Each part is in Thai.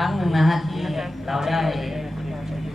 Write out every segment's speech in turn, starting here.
รั้งหนึ่งนะฮะที่เราได้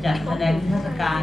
จัดแสดงนิทรรศการ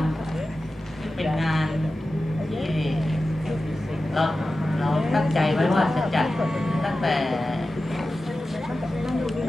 ที่เป็นงานที่เราเราตั้งใจไว้ว่าจะจัดตั้งแต่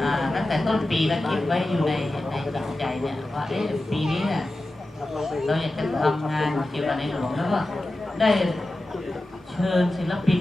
อ่าตั้งแต่ต้นปีแล้วคิดไว้อยู่ในในจิตใจเนี่ยว่าเอ๊ะปีนี้เนี่ยเราอยากจะทำงานเกี่ยวกับในหลวงแล้วก็ได้ เชิญศิลปิน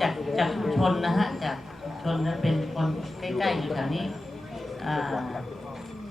จากจากชุมชนนะฮะจากชุมชนนะเป็นคนใกล้ๆอยู่แถวนี้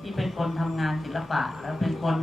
ที่เป็นคนทำงานศิลปะ แล้วเป็นคน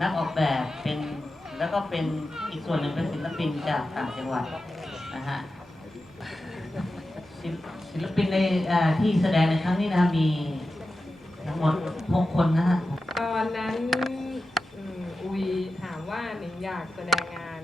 นักออกแบบเป็นแล้วก็เป็นอีกส่วนหนึ่งเป็นศิลปินจากต่างจังหวัดนะฮะศิลปินในที่แสดงในครั้งนี้นะมีทั้งหมดหกคนนะฮะตอนนั้นอืมอุยถามว่า หนิงอยากแสดงงาน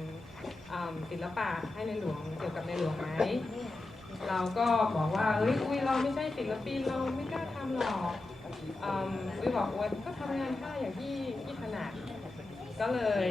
ศิลปะให้ในหลวงเกี่ยวกับในหลวงไหมเราก็บอกว่าเฮ้ยอุ้ยเราไม่ใช่ศิลปินเราไม่กล้าทำหรอกอืมอุยบอกว่าก็ทำงานท่าอย่างที่ที่ถนัดก็เลย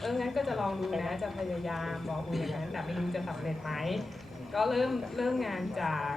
เอองั้นก็จะลองดูนะจะพยายามบอกอุยอย่างนั้นแต่ไม่รู้จะสำเร็จไหมก็เริ่มเริ่มงานจาก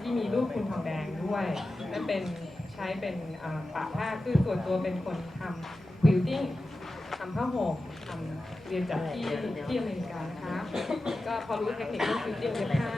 ที่มีรูปคุณทองแดงด้วยนั่นเป็นใช้เป็นปะผ้าคือส่วนตัวเป็นคนทำบิวติ้งทำผ้าห่มทำเรียนจากที่ที่อเมริกานะคะ ก็พอรู้เทคนิคเรื่องบิวติ้งเย็บผ้า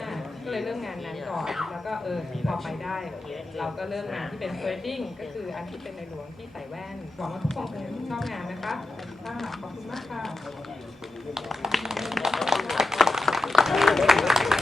ก็เลยเริ่มงานนั้นก่อน แล้วก็เออพอไปได้ เราก็เริ่มงานที่เป็นเฟรดดิ้งก็คืออันที่เป็นในหลวงที่ใส่แว่นหวังว่าทุกคนคงชอบงานนะคะค่ะขอบคุณมากค่ะ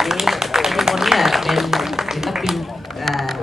นี้ทุกคนเนี่ยเป็นศิลปิน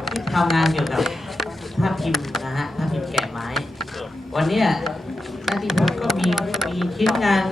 ที่ทำงานเกี่ยวกับภาพพิมพ์นะฮะภาพพิมพ์แกะไม้ วันนี้ ชิ้นงาน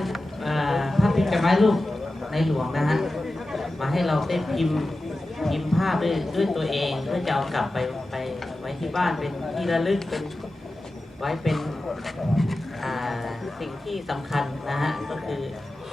ภาพพิมพ์แกะไม้รูปในหลวงนะฮะมาให้เราได้พิมพ์พิมพ์ภาพด้วยด้วยตัวเองเพื่อจะเอากลับไปไปไว้ที่บ้านเป็นที่ระลึกเป็นไว้เป็นสิ่งที่สำคัญนะฮะก็คือ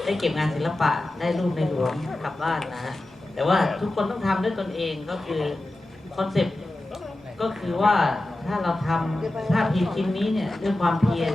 ได้เก็บงานศิลปะได้รูปในหลวงกลับบ้านนะฮะแต่ว่าทุกคนต้องทำด้วยตนเองก็คือคอนเซ็ปต์ก็คือว่า ถ้าเราทำภาพพิมพ์ชิ้นนี้เนี่ยด้วยความเพียร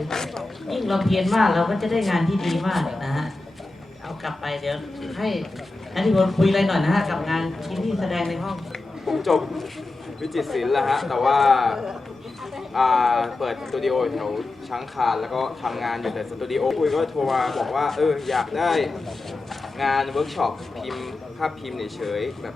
ยิ่งเราเพียรมากเราก็จะได้งานที่ดีมากนะฮะเอากลับไปเดี๋ยวให้อันที่ผมคุยอะไรหน่อยนะฮะกับงานชิ้นที่แสดงในห้องผมจบวิจิตรศิลป์แล้วฮะแต่ว่า อ่าเปิดสตูดิโอแถวช้างคานแล้วก็ทำงานอยู่แต่สตูดิโอคุยก็โทรมาบอกว่าเอออยากได้งานเวิร์กช็อปพิมพ์ภาพพิมพ์เฉยๆแบบ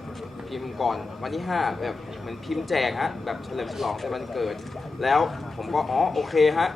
พิมพ์ก่อนวันที่5แบบเหมือนพิมพ์แจกฮะแบบเฉลิมฉลองในวันเกิด แล้วผมก็อ๋อโอเคฮะ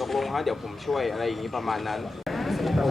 ตกลงฮะเดี๋ยวผมช่วยอะไรอย่างนี้ประมาณนั้น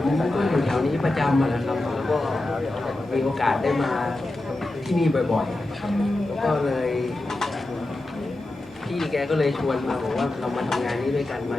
ผมก็อยู่แถวนี้ประจำอะนะครับ แล้วก็มีโอกาสได้มาที่นี่บ่อยๆ แล้วก็เลย พี่แกก็เลยชวนมาบอกว่าเรามาทำงานนี้ด้วยกันไหม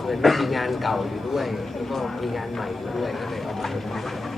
เหมือนมีงานเก่าอยู่ด้วย แล้วก็มีงานใหม่อยู่ด้วยก็เลยเอามา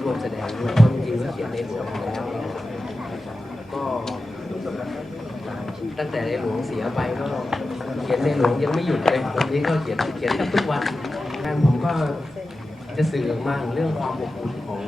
ร่วมแสดงด้วยเพราะจริงๆก็เขียนในหลวงแล้วก็ตั้งแต่ในหลวงเสียไปก็เขียนในหลวงยังไม่หยุดเลยวันนี้ก็เขียนเขียนทบทุกวันงานผมก็ จะสื่อออกมาถึงเรื่องความอบอุ่นของ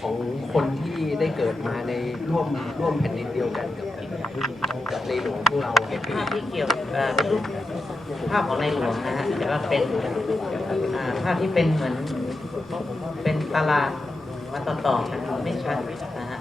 ของคนที่ได้เกิดมาในร่วมร่วมแผ่นดินเดียวกันกับกับในหลวงพวกเราเป็นภาพที่เกี่ยวเอ่อเป็นรูปภาพของในหลวงนะฮะแต่ว่าเป็นอ่าภาพที่เป็นเหมือนเป็นตารางมาต่อๆกันไม่ชัดนะฮะ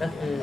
ก็คือ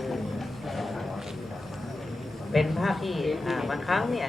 เป็นภาพที่อ่าบางครั้งเนี่ย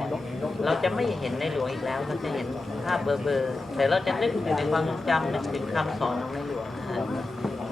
เราจะไม่เห็นในหลวงอีกแล้วเราจะเห็นภาพเบอร์เบอร์ๆแต่เราจะนึกอยู่ในความทรงจำนึกถึงคำสอนของในหลวงนะฮะ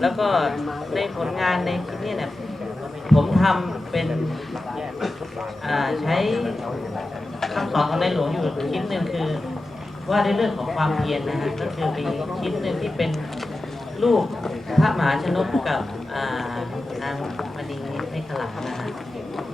แล้วก็ในผลงานในที่นี้เนี่ยผมทำเป็นอ่าใช้คำสอนของในหลวงอยู่ชิ้นหนึ่งคือ ว่าในเรื่องของความเพียรนะฮะก็คือมีชิ้นหนึ่งที่เป็น รูปพระมหาชนกกับอ่านางมณีในขลังนะฮะ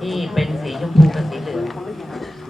ที่เป็นสีชมพูกับสีเหลือง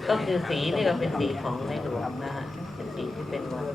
ก็คือสีนี่ก็เป็นสีของในหลวงนะฮะเป็นสีที่เป็นวัน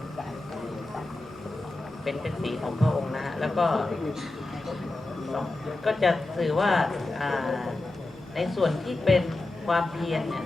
เป็นเป็นสีของพระองค์นะฮะแล้วก็ ก็จะสื่อว่าอ่าในส่วนที่เป็นความเพียรเนี่ย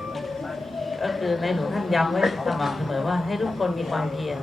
ก็คือในหลวงท่านย้ำไว้สม่ำเสมอว่าให้ทุกคนมีความเพียร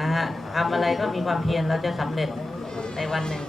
นะฮะทำอะไรก็มีความเพียรเราจะสำเร็จในวันหนึ่ง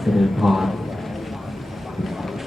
เสด็จพร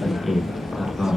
สังเกต แล้วก็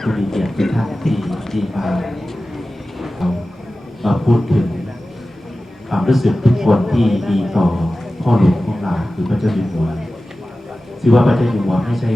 ผู้มีเกียรติทุกท่านที่ที่มาเรามาพูดถึงความรู้สึกทุกคนที่มีต่อพ่อหลวงของเราคือพระเจ้าอยู่หัวซึ่งว่าพระเจ้าอยู่หัวไม่ใช่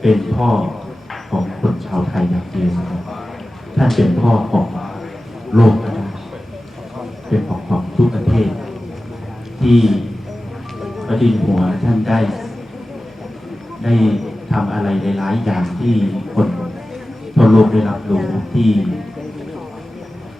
เป็นพ่อของคนชาวไทยอย่างเดียวครับท่านเป็นพ่อของโลกนะครับเป็นของของทุกประเทศ ที่พระเดินหัวท่านได้ ได้ทำอะไรหลายๆอย่างที่คนทั่วโลกได้รับรู้ที่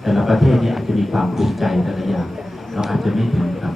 แต่ละประเทศเนี่ยอาจจะมีความภูมิใจแต่ละอย่าง เราอาจจะไม่ถึงกับ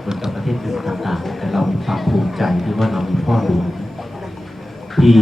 เหมือนกับประเทศอื่นต่างๆ แต่เรามีความภูมิใจที่ว่าเรามีพ่อหลวงที่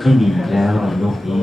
ไม่มีแล้วในโลกนี้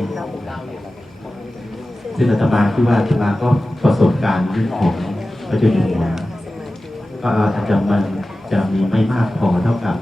ซึ่งอาตมาคิดว่าอาตมาก็ประสบการณ์เรื่องของพระเจ้าอยู่หัวก็อาจจะมันจะมีไม่มากพอเท่ากับ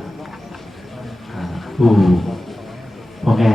ผู้พ่อแม่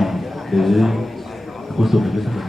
หรือผู้สูงอายุสมัย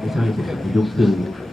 ไม่ใช่ผู้สูงอายุคือ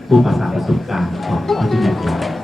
ผู้ประสาประสบการณ์ของพระเจ้าอยู่